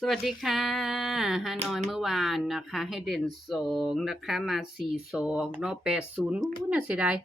สวัสดีค่ะฮานอยเมื่อวานนะคะ ให้เด่นสองนะคะมาสี่สองเนาะแปดศูนย์น่าเสียดาย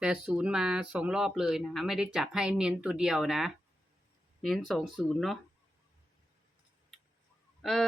แปดศูนย์มาสองรอบเลยนะ ไม่ได้จับให้เน้นตัวเดียวนะ เน้นสองศูนย์เนาะเอ่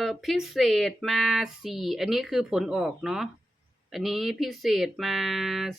อพิเศษมาสี่อันนี้คือผลออกเนาะอันนี้พิเศษมา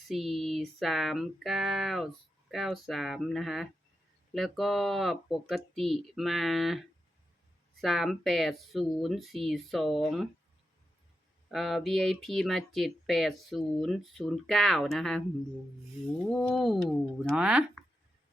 สี่สามเก้าเก้าสามนะคะ แล้วก็ปกติมา สามแปดศูนย์สี่สองเอ่อ VIP มาเจ็ดแปดศูนย์ศูนย์เก้านะคะโอ้โหเนาะ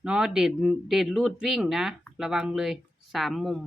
เนาะเด่นเด่นรูดวิ่งนะ ระวังเลยสามมุม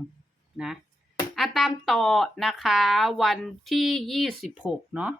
นะอะตามต่อนะคะ วันที่ยี่สิบหกเนาะ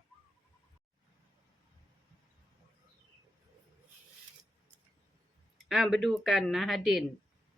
อ่ามาดูกันนะคะ เด่น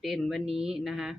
เด่นวันนี้นะคะ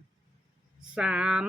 สาม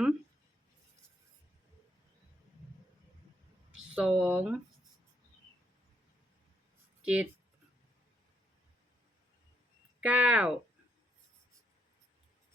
สองเจ็ดเก้า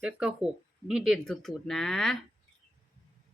แล้วก็หกนี่เด่นสุดๆนะ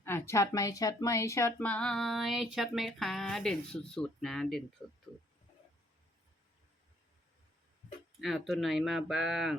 อะชัดไหมชัดไหมชัดไหมชัดไหมคะ เด่นสุดๆนะ เด่นสุดๆอ่าตัวไหนมาบ้าง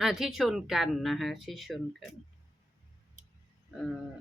อ่าที่ชนกันนะคะที่ชนกัน เอ่อ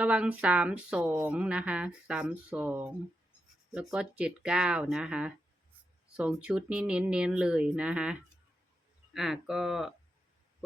ระวังสามสองนะคะสามสองแล้วก็เจ็ดเก้านะคะสองชุดนี้เน้นๆเลยนะคะอะก็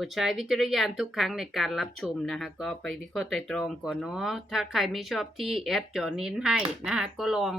ปรดใช้วิจารณญาณทุกครั้งในการรับชมนะคะ ก็ไปวิเคราะห์ไตรตรองก่อนเนาะถ้าใครไม่ชอบที่แอดจอเน้นให้นะคะ ก็ลอง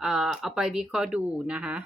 เอ่อเอาไปวิเคราะห์ดูนะคะ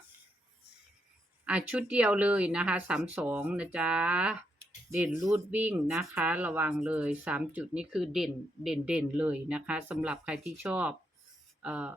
อะชุดเดียวเลยนะคะสามสองนะจ๊ะเด่นรูดวิ่งนะคะ ระวังเลยสามจุดนี้คือเด่นเด่นเด่นเลยนะคะสำหรับใครที่ชอบเอ่อ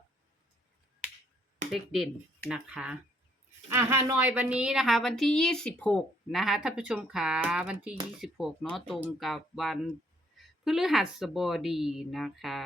เลขเด่นนะคะ อ่าฮานอยวันนี้นะคะ วันที่ยี่สิบหกนะคะท่านผู้ชมขาวันที่ยี่สิบหกเนาะตรงกับวันพฤหัสบดีนะคะ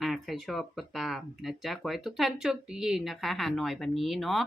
อ่าใครชอบก็ตามนะจ๊ะขอให้ทุกท่านโชคดีนะคะฮานอยวันนี้เนาะ